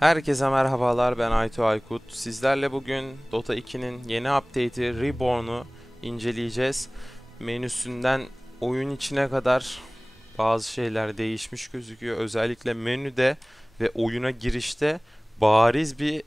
Herkese merhabalar ben Aytu Aykut. Sizlerle bugün Dota 2'nin yeni update'i Reborn'u inceleyeceğiz. Menüsünden oyun içine kadar bazı şeyler değişmiş gözüküyor. Özellikle menüde ve oyuna girişte bariz bir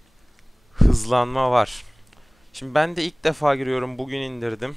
hızlanma var. Şimdi ben de ilk defa giriyorum. Bugün indirdim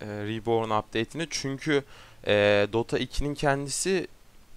e, Reborn update'ini. Çünkü e, Dota 2'nin kendisi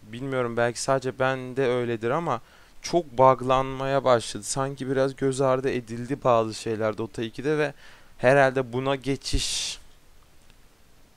bilmiyorum belki sadece bende öyledir ama çok buglanmaya başladı. Sanki biraz göz ardı edildi bazı şeyler Dota 2'de ve herhalde buna geçiş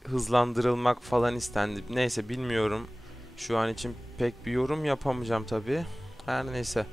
hızlandırılmak falan istendi. Neyse bilmiyorum. Şu an için pek bir yorum yapamayacağım tabii. Her neyse.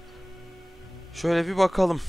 Şöyle bir bakalım.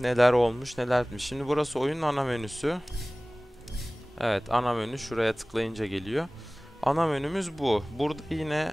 Neler olmuş neler bitmiş. Şimdi burası oyunun ana menüsü. Evet ana menü şuraya tıklayınca geliyor. Ana menümüz bu. Burada yine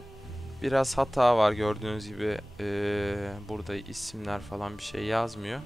biraz hata var gördüğünüz gibi. Ee, burada isimler falan bir şey yazmıyor.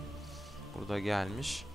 Burada gelmiş.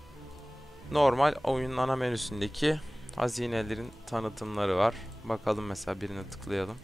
Normal oyunun ana menüsündeki hazinelerin tanıtımları var. Bakalım mesela birine tıklayalım.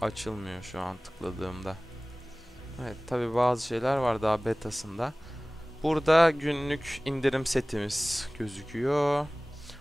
Açılmıyor şu an tıkladığımda. Evet tabi bazı şeyler var daha betasında. Burada günlük indirim setimiz gözüküyor.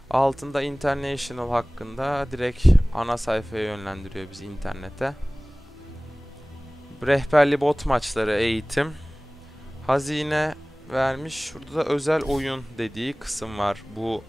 Altında International hakkında direkt ana sayfaya yönlendiriyor bizi internete. Rehberli bot maçları eğitim. Hazine vermiş. Şurada da özel oyun dediği kısım var. Bu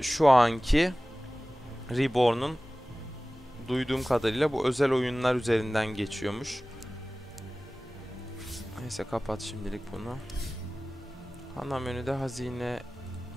şu anki Reborn'un duyduğum kadarıyla bu özel oyunlar üzerinden geçiyormuş. Neyse kapat şimdilik bunu. Ana menüde hazine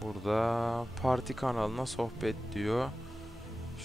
burada. Parti kanalına sohbet diyor.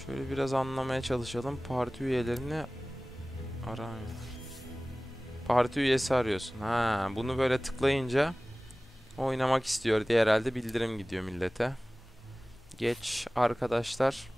Şöyle biraz anlamaya çalışalım. Parti üyelerini ara. Parti üyesi arıyorsun. Ha, bunu böyle tıklayınca oynamak istiyor diye herhalde bildirim gidiyor millete. Geç arkadaşlar.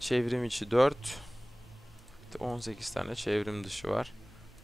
Çevrim içi 4. 18 tane çevrim dışı var.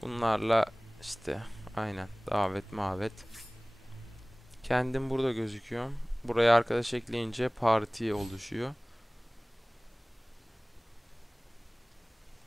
Bunlarla işte aynen davet mavet. Kendim burada gözüküyorum. Buraya arkadaş ekleyince parti oluşuyor.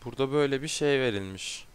Burada böyle bir şey verilmiş.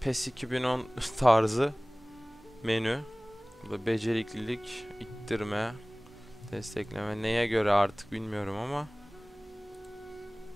PES 2010 tarzı menü. Burada beceriklilik, ittirme, destekleme neye göre artık bilmiyorum ama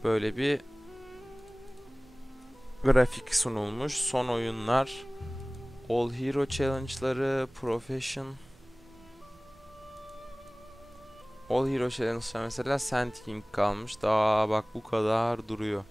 böyle bir grafik sunulmuş. Son oyunlar All Hero Challenge'ları, Profession All Hero Challenge'lar mesela Sand King kalmış. Daha bak bu kadar duruyor.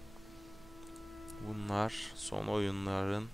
Bunlar son oyunların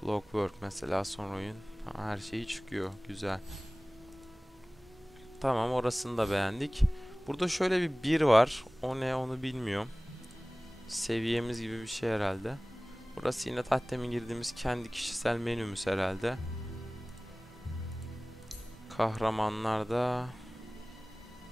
Clockwork mesela son oyun. Her şeyi çıkıyor. Güzel. Tamam orasını da beğendik. Burada şöyle bir bir var. O ne onu bilmiyorum. Seviyemiz gibi bir şey herhalde. Burası yine tahtemin girdiğimiz kendi kişisel menümüz herhalde. Kahramanlarda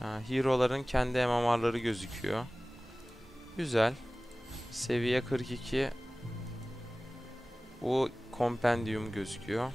ha, hero'ların kendi MMR'ları gözüküyor. Güzel. Seviye 42 bu kompendium gözüküyor.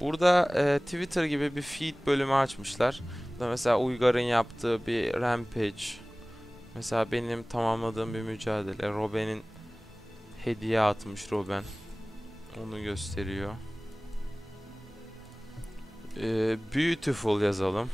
Burada e, Twitter gibi bir feed bölümü açmışlar. Burada mesela Uygar'ın yaptığı bir rampage. Mesela benim tamamladığım bir mücadele. Robin'in hediye atmış Robin. Onu gösteriyor. Ee, beautiful yazalım.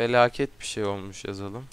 Felaket bir şey olmuş yazalım.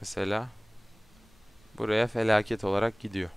Mesela. Buraya felaket olarak gidiyor.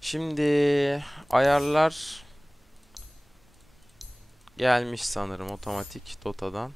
Şimdi ayarlar gelmiş sanırım otomatik Dota'dan.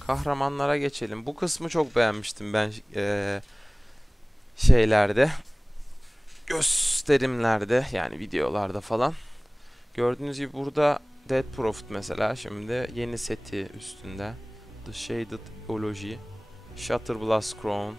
Kahramanlara geçelim. Bu kısmı çok beğenmiştim ben ee, şeylerde. Gösterimlerde yani videolarda falan. Gördüğünüz gibi burada Dead Prophet mesela şimdi yeni seti üstünde. The Shaded Eulogy. Shutterblast Crown.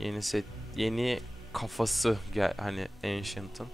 Yeni set yeni kafası gel hani Ancient'ın.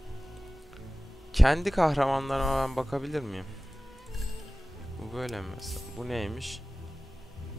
Kendi kahramanlarıma ben bakabilir miyim? Bu böyle mi? Bu neymiş?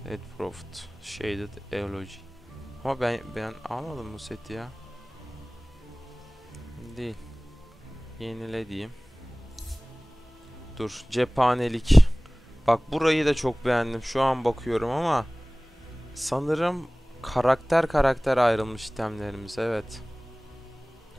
Dead Prophet. Shaded Eulogy. Ama ben ben almadım bu seti ya. Değil. Yenile diyeyim. Dur. Cephanelik. Bak burayı da çok beğendim. Şu an bakıyorum ama sanırım karakter karakter ayrılmış itemlerimiz. Evet.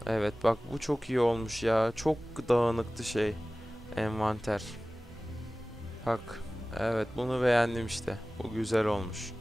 Evet bak bu çok iyi olmuş ya. Çok dağınıktı şey. Envanter. Bak. Evet bunu beğendim işte. Bu güzel olmuş.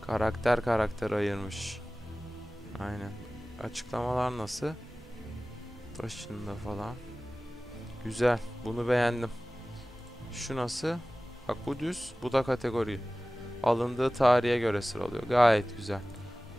Karakter karakter ayırmış. Aynen. Açıklamalar nasıl? Başında falan. Güzel. Bunu beğendim. Şu nasıl? Bak bu düz. Bu da kategori. Alındığı tarihe göre sıralıyor. Gayet güzel.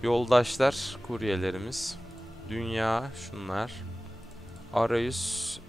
Yoldaşlar kuryelerimiz. Dünya şunlar. Arayüz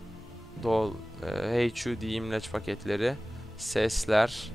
Dol e, HUD imleç paketleri. Sesler.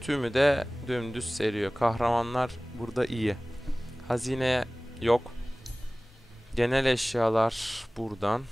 Tümü de dümdüz seriyor. Kahramanlar burada iyi. Hazine yok. Genel eşyalar buradan.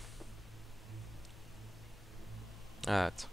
Evet.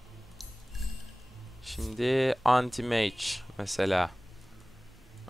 Şimdi anti-mage mesela.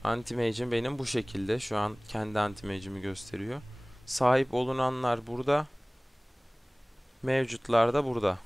Anti-mage'im benim bu şekilde. Şu an kendi anti-mage'imi gösteriyor. Sahip olunanlar burada. Mevcutlar da burada.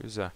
Güzel.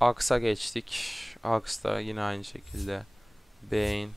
Aks'a geçtik. Aks'ta yine aynı şekilde. Bane.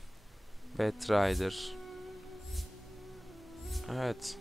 Batrider. Evet.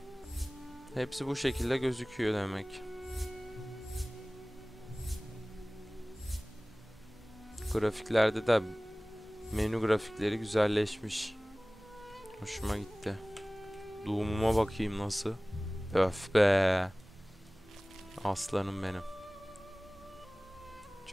Hepsi bu şekilde gözüküyor demek. Grafiklerde de menü grafikleri güzelleşmiş. Hoşuma gitti. Doom'uma bakayım nasıl. Öf be. Aslanım benim.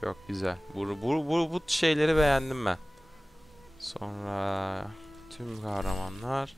Çok güzel. Bu, bu, bu, bu şeyleri beğendim ben. Sonra tüm kahramanlar.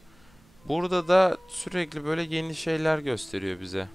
Burada da sürekli böyle yeni şeyler gösteriyor bize.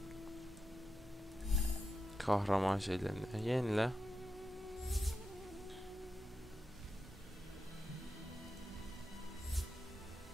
Kahraman şeylerini. Yenile.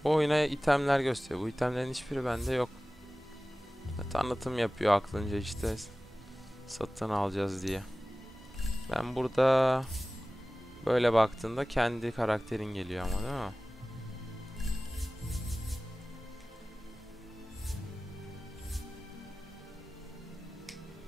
Bu oyuna itemler gösteriyor. Bu itemlerin hiçbiri bende yok. Tanıtım yapıyor aklınca işte satın alacağız diye. Ben burada böyle baktığında kendi karakterin geliyor ama değil mi?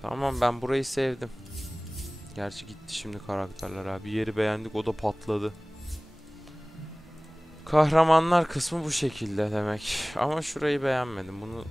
Tamam ben burayı sevdim. Gerçi gitti şimdi karakterler abi. Yeri beğendik o da patladı. Kahramanlar kısmı bu şekilde demek. Ama şurayı beğenmedim. Bunu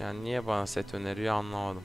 yani niye bana set öneriyor anlamadım.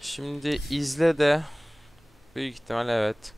Şimdi izle de büyük ihtimal evet.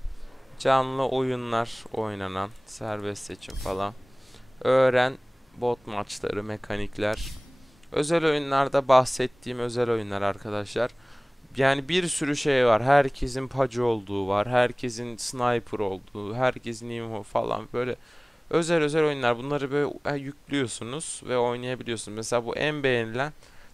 Canlı oyunlar oynanan serbest seçim falan. Öğren bot maçları, mekanikler. Özel oyunlarda bahsettiğim özel oyunlar arkadaşlar. Yani bir sürü şey var. Herkesin pacı olduğu var. Herkesin sniper olduğu, herkesin imho falan böyle özel özel oyunlar. Bunları böyle yüklüyorsunuz ve oynayabiliyorsunuz. Mesela bu en beğenilen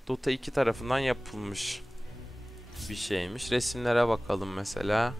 Dota 2 tarafından yapılmış bir şeymiş. Resimlere bakalım mesela.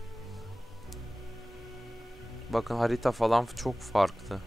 Bakın harita falan çok farklı.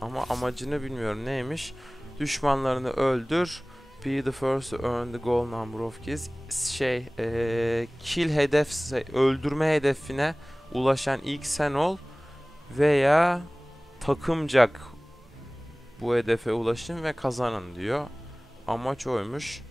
Ama amacını bilmiyorum neymiş. Düşmanlarını öldür. Be the first to earn the goal number of kills. Şey, ee, kill hedef, öldürme hedefine ulaşan ilk sen ol. Veya takımcak bu hedefe ulaşın ve kazanın diyor. Amaç oymuş.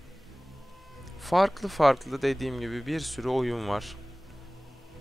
Farklı farklı dediğim gibi bir sürü oyun var.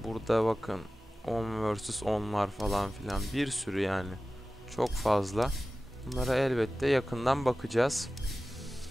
Burada bakın 10 vs 10'lar falan filan bir sürü yani. Çok fazla. Bunlara elbette yakından bakacağız.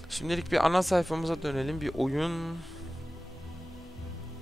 Şimdilik bir ana sayfamıza dönelim. Bir oyun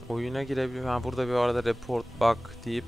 oyuna girebiliyor. Ha, burada bir arada report bak deyip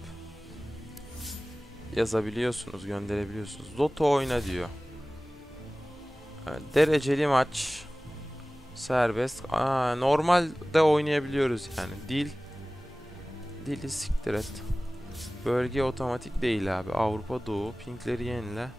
yazabiliyorsunuz, gönderebiliyorsunuz. Zoto oyna diyor. Dereceli maç. Serbest. Aa, normalde oynayabiliyoruz yani. Dil. Dili siktir et. Bölge otomatik değil abi. Avrupa Doğu. Pinkleri yenile.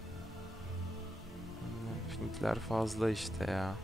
Pinkler fazla işte ya.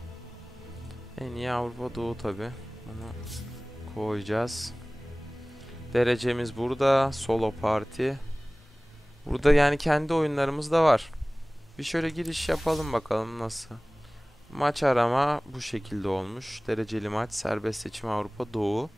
En iyi Avrupa Doğu tabi. Bunu koyacağız. Derecemiz burada. Solo parti. Burada yani kendi oyunlarımız da var. Bir şöyle giriş yapalım bakalım nasıl. Maç arama bu şekilde olmuş. Dereceli maç, serbest seçim Avrupa Doğu.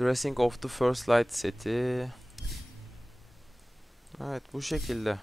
Dressing of the First Light seti. Evet bu şekilde.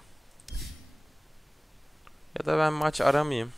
Ya da ben maç aramayayım.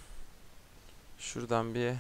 Şuradan bir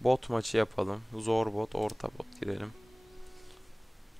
bot maçı yapalım. Zor bot, orta bot girelim.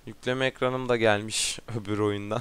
Yükleme ekranım da gelmiş öbür oyundan.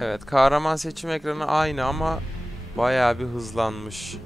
Evet kahraman seçim ekranı aynı ama bayağı bir hızlanmış.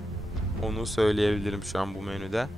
Onu söyleyebilirim şu an bu menüde.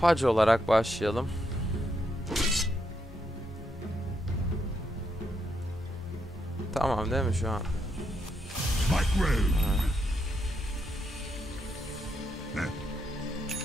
Pac olarak başlayalım. Tamam değil mi şu an?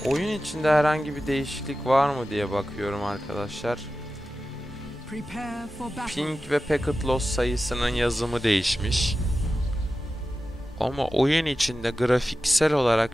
Oyun içinde herhangi bir değişiklik var mı diye bakıyorum arkadaşlar. Ping ve packet loss sayısının yazımı değişmiş. Ama oyun içinde grafiksel olarak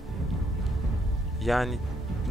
yani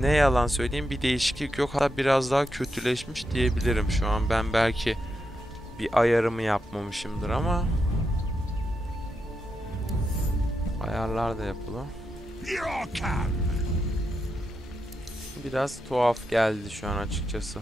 ne yalan söyleyeyim bir değişiklik yok. Hatta biraz daha kötüleşmiş diyebilirim şu an. Ben belki bir ayarımı yapmamışımdır ama ayarlar da yapılı. Biraz tuhaf geldi şu an açıkçası.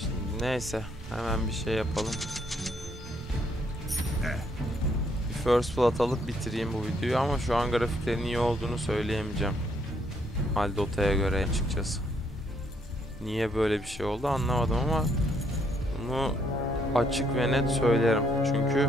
Şimdi neyse hemen bir şey yapalım. Bir first blood alıp bitireyim bu videoyu ama şu an grafiklerin iyi olduğunu söyleyemeyeceğim. Hal Dota'ya göre açıkçası. Niye böyle bir şey oldu anlamadım ama bunu açık ve net söylerim. Çünkü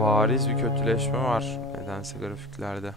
bariz bir kötüleşme var nedense grafiklerde.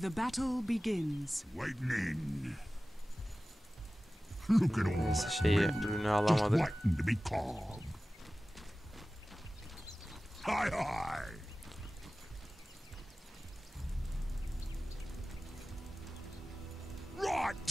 The battle begins. İn. Look at all şeyi ürünü alamadık. waiting to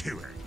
to it.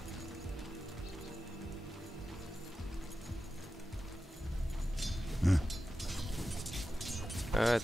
Evet.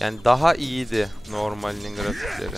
Yani daha iyiydi normalinin grafikleri.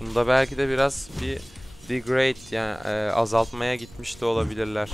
Bunda belki de biraz bir degrade yani e, azaltmaya gitmiş de olabilirler.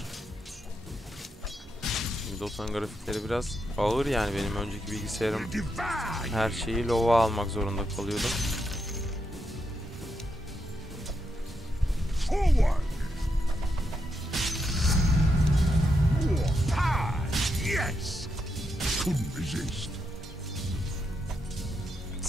Dota'nın grafikleri biraz ağır yani benim önceki bilgisayarım her şeyi low'a almak zorunda kalıyordum.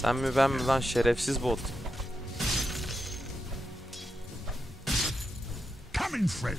Sen mi ben mi lan şerefsiz bot? Coming chin.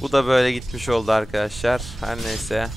Bu da böyle gitmiş oldu arkadaşlar. Her neyse.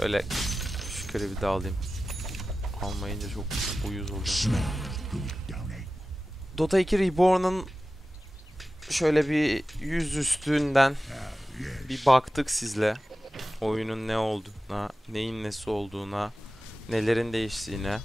Şöyle şu krebi de alayım. Almayınca çok uyuz it? Dota 2 Reborn'un şöyle bir yüz üstünden bir baktık sizle. Oyunun ne olduğuna, neyin nesi olduğuna, nelerin değiştiğine.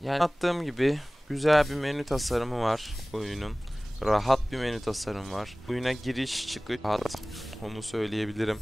Yani attığım gibi güzel bir menü tasarımı var oyunun. Rahat bir menü tasarımı var. Oyuna giriş çıkış rahat. Onu söyleyebilirim.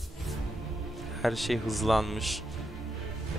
Her şey hızlanmış.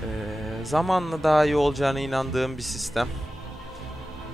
Ee, zamanla daha iyi olacağına inandığım bir sistem.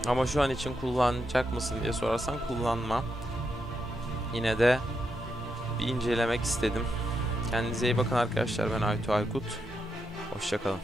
Ama şu an için kullanacak mısın diye sorarsan kullanmam. Yine de bir incelemek istedim. Kendinize iyi bakın arkadaşlar. Ben Aytu Aykut. Hoşçakalın.